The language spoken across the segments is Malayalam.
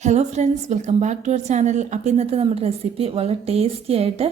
Hello friends welcome back to our channel അപ്പോൾ ഇന്നത്തെ നമ്മുടെ റെസിപ്പി വളരെ ടേസ്റ്റി ആയിട്ട്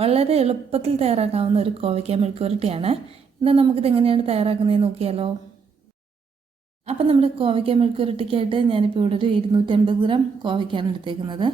വളരെ എളുപ്പത്തിൽ തയ്യാറാക്കാവുന്ന ഒരു കോവയ്ക്ക മെഴുക്കുവരട്ടിയാണ്. എന്നാൽ നമുക്കിത് എങ്ങനെയാണ് തയ്യാറാക്കുന്നത് നോക്കിയാലോ? അപ്പം നമ്മുടെ കോവയ്ക്ക മെഴുക്കുവരട്ടിക്കായിട്ട് ഞാനിപ്പോൾ ഇവിടെ ഒരു ഇരുന്നൂറ്റമ്പത് ഗ്രാം കോവയ്ക്കാണ് എടുത്തേക്കുന്നത്.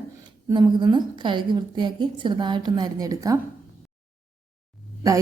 നമുക്കിതൊന്ന് കഴുകി വൃത്തിയാക്കി ചെറുതായിട്ടൊന്ന് അരിഞ്ഞെടുക്കാം.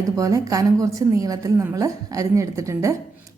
ഇതുപോലെ കനം കുറച്ച് നീളത്തിൽ നമ്മൾ അരിഞ്ഞെടുത്തിട്ടുണ്ട്.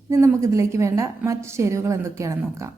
ഇനി നമുക്കിതിലേക്ക് വേണ്ട മറ്റ് ചേരുവകൾ എന്തൊക്കെയാണെന്ന് നോക്കാം.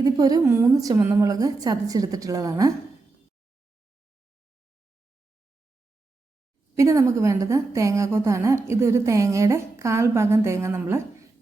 ഇതിപ്പോൾ ഒരു മൂന്ന് ചുമന്ന മുളക് ചതച്ചെടുത്തിട്ടുള്ളതാണ്. പിന്നെ നമുക്ക് വേണ്ടത് തേങ്ങാക്കൊത്താണ് ഇതൊരു തേങ്ങയുടെ കാൽ ഭാഗം തേങ്ങ നമ്മൾ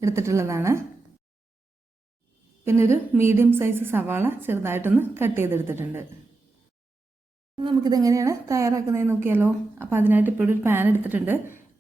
എടുത്തിട്ടുള്ളതാണ്. പിന്നെ ഒരു മീഡിയം സൈസ് സവാള ചെറുതായിട്ടൊന്ന് കട്ട് ചെയ്തെടുത്തിട്ടുണ്ട്. നമുക്കിത് എങ്ങനെയാണ് തയ്യാറാക്കുന്നത് നോക്കിയാലോ? അപ്പോൾ അതിനായിട്ട് ഇപ്പോൾ ഒരു പാൻ എടുത്തിട്ടുണ്ട്.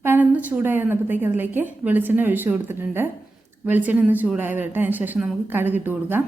പാൻ ഒന്ന് ചൂടായി വന്നപ്പോഴത്തേക്ക് അതിലേക്ക് വെളിച്ചെണ്ണ ഒഴിച്ചു കൊടുത്തിട്ടുണ്ട്. വെളിച്ചെണ്ണ ഒന്ന് ചൂടായി വരട്ടെ. അതിന് ശേഷം നമുക്ക് കടുക് ഇട്ട് കൊടുക്കാം.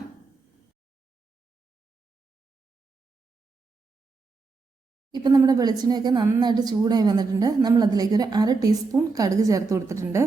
ഇപ്പം നമ്മുടെ വെളിച്ചെണ്ണയൊക്കെ നന്നായിട്ട് ചൂടായി വന്നിട്ടുണ്ട്. നമ്മൾ അതിലേക്ക് ഒരു അര ടീസ്പൂൺ കടുക് ചേർത്ത് കൊടുത്തിട്ടുണ്ട്.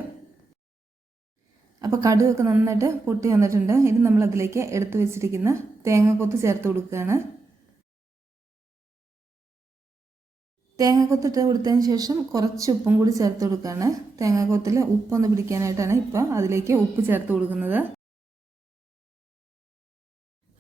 അപ്പോൾ കടുകൊക്കെ നന്നായിട്ട് പൊട്ടി വന്നിട്ടുണ്ട്. ഇനി നമ്മൾ അതിലേക്ക് എടുത്തു വെച്ചിരിക്കുന്ന തേങ്ങക്കൊത്ത് ചേർത്ത് കൊടുക്കുകയാണ്. തേങ്ങാക്കൊത്തിട്ട് കൊടുത്തതിന് ശേഷം കുറച്ച് ഉപ്പും കൂടി ചേർത്ത് കൊടുക്കുകയാണ്. തേങ്ങക്കൊത്തിൽ ഉപ്പൊന്ന് പിടിക്കാനായിട്ടാണ് ഇപ്പോൾ അതിലേക്ക് ഉപ്പ് ചേർത്ത് കൊടുക്കുന്നത്.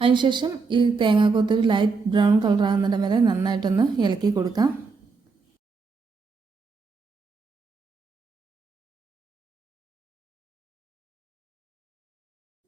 അതിനുശേഷം ഈ തേങ്ങാക്കൊത്ത് ഒരു ലൈറ്റ് ബ്രൗൺ കളർ ആകുന്നിടം വരെ നന്നായിട്ടൊന്ന് ഇളക്കി കൊടുക്കാം.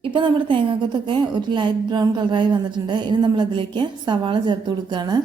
ഇപ്പോൾ നമ്മുടെ തേങ്ങാക്കൊത്തൊക്കെ ഒരു ലൈറ്റ് ബ്രൗൺ കളറായി വന്നിട്ടുണ്ട്. ഇനി നമ്മൾ അതിലേക്ക് സവാള ചേർത്ത് കൊടുക്കുകയാണ്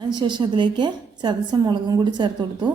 അതിനുശേഷം അതിലേക്ക് ചതച്ച മുളകും കൂടി ചേർത്ത് കൊടുത്തു.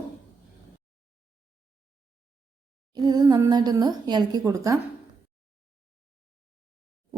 ഇനി ഇത് നന്നായിട്ടൊന്ന് ഇളക്കി കൊടുക്കാം.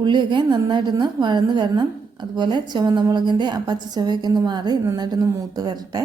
ഉള്ളിയൊക്കെ നന്നായിട്ടൊന്ന് വഴന്ന് വരണം. അതുപോലെ ചുവന്ന മുളകിന്റെ ആ പച്ച ചുവയൊക്കെ ഒന്ന് മാറി നന്നായിട്ടൊന്ന് മൂത്ത് വരട്ടെ.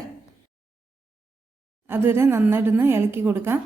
അതുവരെ നന്നായിട്ടൊന്ന് ഇളക്കി കൊടുക്കാം.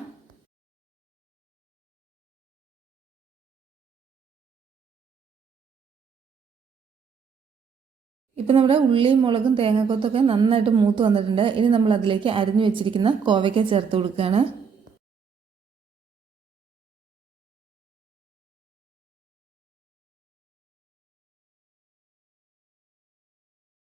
ഇപ്പം നമ്മുടെ ഉള്ളിയും മുളകും തേങ്ങാക്കൊത്തൊക്കെ നന്നായിട്ട് മൂത്ത് വന്നിട്ടുണ്ട്. ഇനി നമ്മൾ അതിലേക്ക് അരിഞ്ഞു വെച്ചിരിക്കുന്ന കോവയ്ക്ക ചേർത്ത് കൊടുക്കുകയാണ്.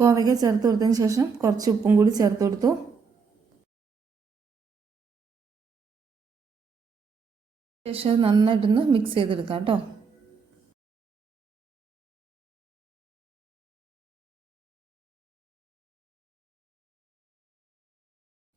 കോവയ്ക്ക ചേർത്ത് കൊടുത്തതിന് ശേഷം കുറച്ച് ഉപ്പും കൂടി ചേർത്ത് കൊടുത്തു. ശേഷം നന്നായിട്ടൊന്ന് മിക്സ് ചെയ്തെടുക്കാം കേട്ടോ.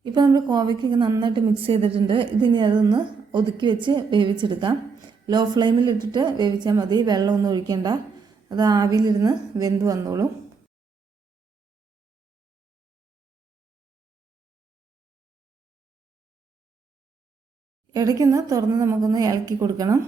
ഇപ്പോൾ നമ്മൾ കോവയ്ക്കൊക്കെ നന്നായിട്ട് മിക്സ് ചെയ്തിട്ടുണ്ട്. ഇതിനി അതൊന്ന് ഒതുക്കി വെച്ച് വേവിച്ചെടുക്കാം. ലോ ഫ്ലെയിമിൽ ഇട്ടിട്ട് വേവിച്ചാൽ മതി. വെള്ളമൊന്നും ഒഴിക്കേണ്ട. അത് ആവിയിലിരുന്ന് വെന്ത് വന്നോളും. ഇടയ്ക്കൊന്ന് തുറന്ന് നമുക്കൊന്ന് ഇളക്കി കൊടുക്കണം.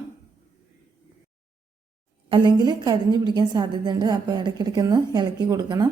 അല്ലെങ്കിൽ കരിഞ്ഞു പിടിക്കാൻ സാധ്യതയുണ്ട്. അപ്പോൾ ഇടയ്ക്കിടയ്ക്കൊന്ന് ഇളക്കി കൊടുക്കണം.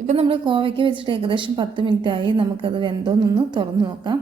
ഇപ്പം നമ്മൾ കോവയ്ക്ക് വെച്ചിട്ട് ഏകദേശം പത്ത് മിനിറ്റ് ആയി. നമുക്കത് വെന്തോന്നൊന്ന് തുറന്ന് നോക്കാം.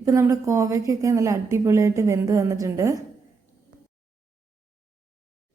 ഇപ്പം നമ്മുടെ കോവയ്ക്കൊക്കെ നല്ല അടിപൊളിയായിട്ട് വെന്ത് തന്നിട്ടുണ്ട്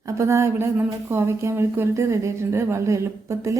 അപ്പോൾ ദാ ഇവിടെ നമ്മുടെ കോവയ്ക്കാൻ മെഴുക്കുവരട്ടി റെഡി ആയിട്ടുണ്ട്. വളരെ എളുപ്പത്തിൽ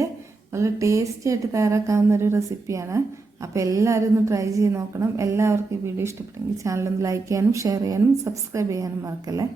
വളരെ ടേസ്റ്റി ആയിട്ട് തയ്യാറാക്കാവുന്ന ഒരു റെസിപ്പിയാണ് അപ്പോൾ എല്ലാവരും ഒന്ന് ട്രൈ ചെയ്ത് നോക്കണം. എല്ലാവർക്കും ഈ വീഡിയോ ഇഷ്ടപ്പെട്ടെങ്കിൽ ചാനലൊന്ന് ലൈക്ക് ചെയ്യാനും ഷെയർ ചെയ്യാനും സബ്സ്ക്രൈബ് ചെയ്യാനും മറക്കല്ലേ?